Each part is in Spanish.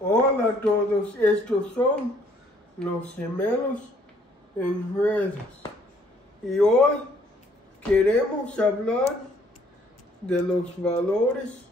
Hola a todos, estos son los gemelos en redes. Y hoy queremos hablar de los valores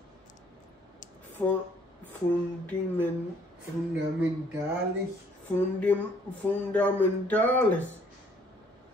fundamentales. fundamentales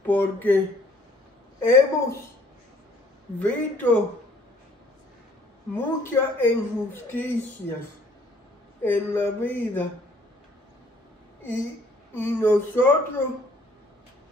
porque hemos visto muchas injusticias en la vida y, y nosotros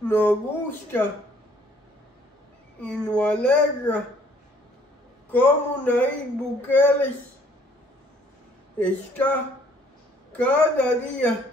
nos gusta y nos alegra cómo Nayib Bukele está cada día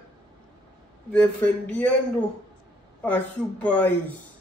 defendiendo a su país.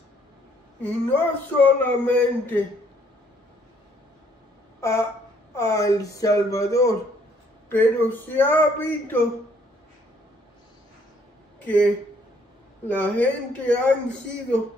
Y no solamente a, a El Salvador, pero se ha visto que la gente han sido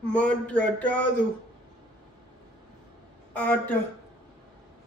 maltratados hasta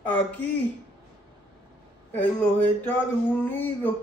aquí en los Estados Unidos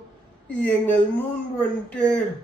y en el mundo entero.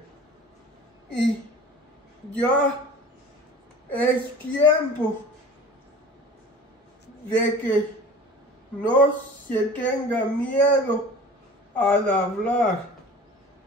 Y ya es tiempo de que no se tenga miedo al hablar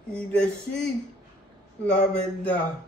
y decir la verdad.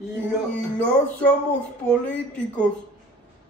Y no, y no somos políticos,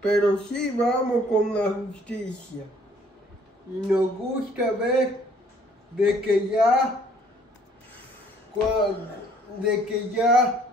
pero sí vamos con la justicia. y nos gusta ver de que ya, de que ya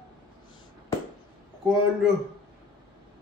cuando,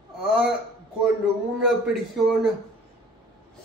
ah, cuando una persona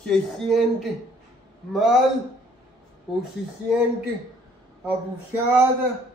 se siente mal o se siente abusada,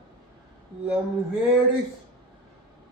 las mujeres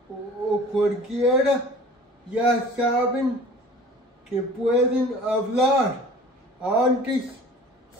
o, cualquiera ya saben que pueden hablar. Antes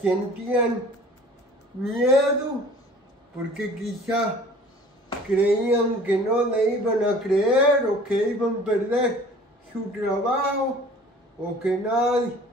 sentían miedo porque quizá creían que no le iban a creer o que iban a perder su trabajo o que nadie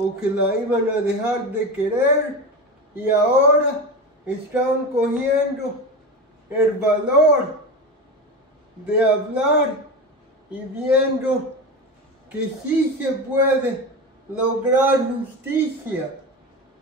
o que la iban a dejar de querer y ahora están cogiendo el valor de hablar y viendo que sí se puede lograr justicia,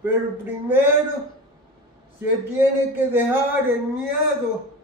pero primero se tiene que dejar el miedo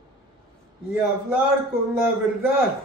y hablar con la verdad.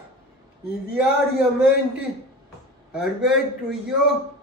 Y diariamente, Alberto y yo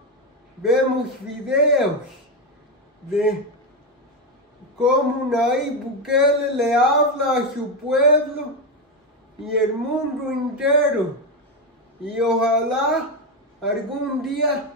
vemos videos de cómo Nayib Bukele le habla a su pueblo y el mundo entero. Y ojalá algún día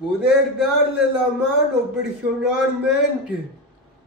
poder darle la mano personalmente,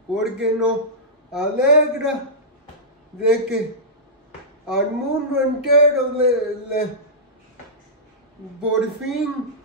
porque nos alegra de que al mundo entero le, por fin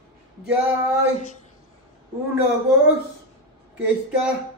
ya hay una voz que está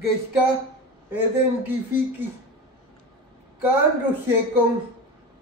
que está identificándose con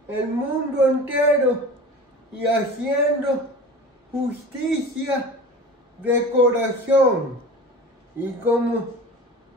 el mundo entero y haciendo justicia de corazón. Y como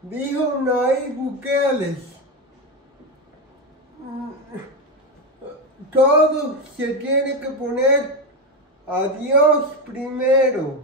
dijo Nayib Bukele, mm, todo se tiene que poner a Dios primero.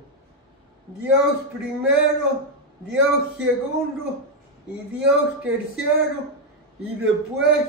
Dios primero, Dios segundo y Dios tercero y después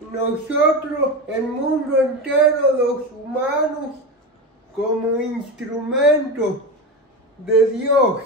nosotros, el mundo entero, los humanos, como instrumentos de Dios.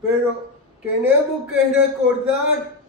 Pero tenemos que recordar,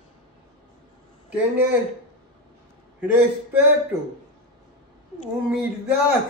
tener respeto, humildad,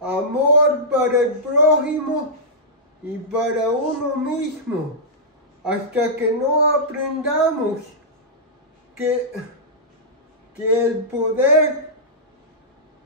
amor para el prójimo y para uno mismo, hasta que no aprendamos que, que el poder,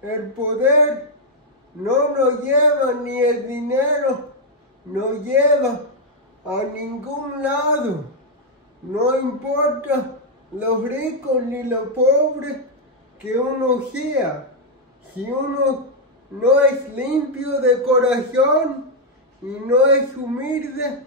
el poder no nos lleva ni el dinero, no lleva a ningún lado. No importa los ricos ni los pobres que uno sea. Si uno no es limpio de corazón y no es humilde,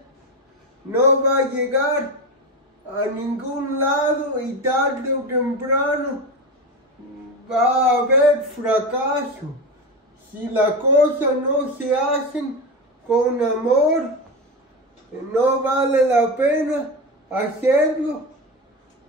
no va a llegar a ningún lado y tarde o temprano va a haber fracaso. Si las cosas no se hacen con amor, no vale la pena hacerlo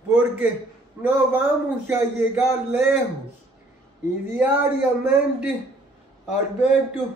porque no vamos a llegar lejos. Y diariamente, Alberto,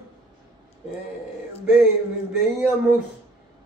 eh, veíamos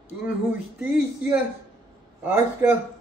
injusticias hasta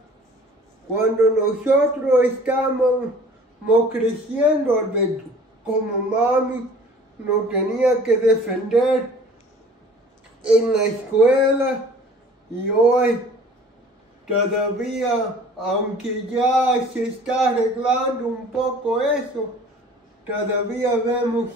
cuando nosotros estamos creciendo, Alberto, como mami nos tenía que defender en la escuela y hoy todavía, aunque ya se está arreglando un poco eso, todavía vemos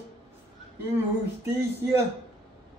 injusticia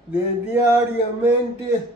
de diariamente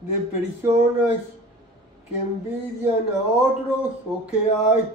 de personas que envidian a otros o que hay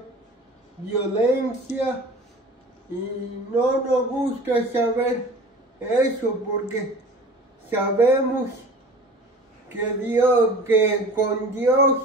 violencia y no nos gusta saber eso porque sabemos que Dios, que con Dios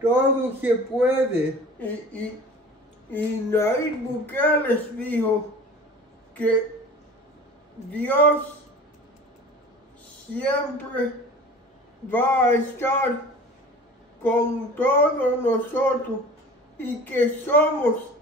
todo se puede. Y, y, y Nair Bukele dijo que Dios siempre va a estar con todos nosotros y que somos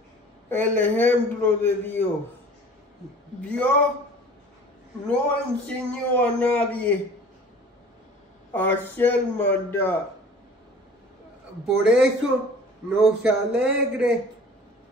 el ejemplo de Dios. Dios no enseñó a nadie a hacer maldad. Por eso nos alegre,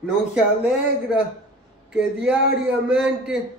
nos alegra que diariamente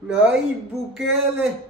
Nayib Bukele,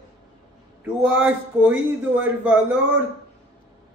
tú has cogido el valor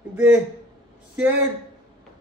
de ser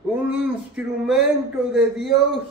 un instrumento de Dios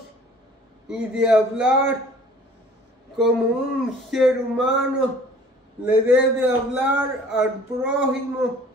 y de hablar como un ser humano le debe hablar al prójimo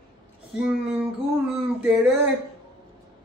sin ningún interés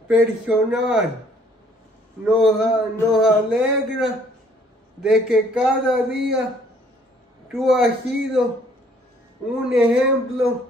personal. Nos, nos alegra de que cada día tú has sido un ejemplo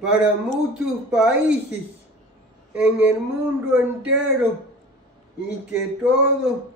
para muchos países en el mundo entero y que todo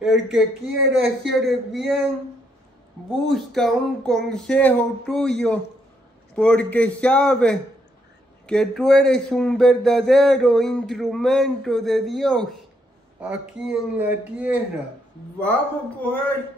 el que quiera hacer el bien busca un consejo tuyo porque sabe que tú eres un verdadero instrumento de Dios aquí en la tierra. Vamos a coger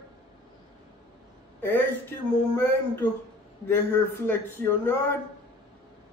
este momento de reflexionar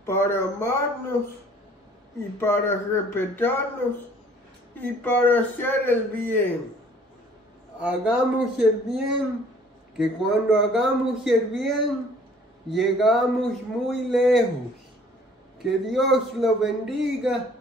para amarnos y para respetarnos y para hacer el bien. Hagamos el bien, que cuando hagamos el bien, llegamos muy lejos. Que Dios lo bendiga,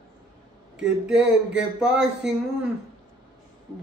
que, que pasen un,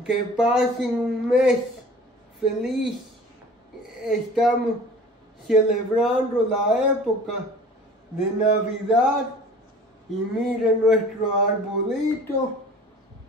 que pasen un mes feliz. Estamos celebrando la época de Navidad. Y mire nuestro arbolito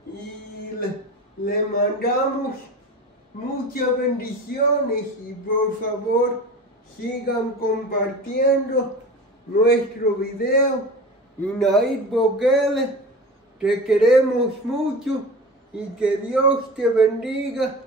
y le, mandamos muchas bendiciones. Y por favor sigan compartiendo nuestro video. Y Naid te queremos mucho y que Dios te bendiga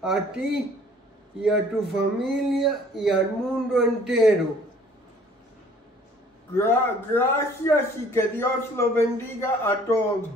a ti y a tu familia y al mundo entero. gracias y que Dios lo bendiga a todos.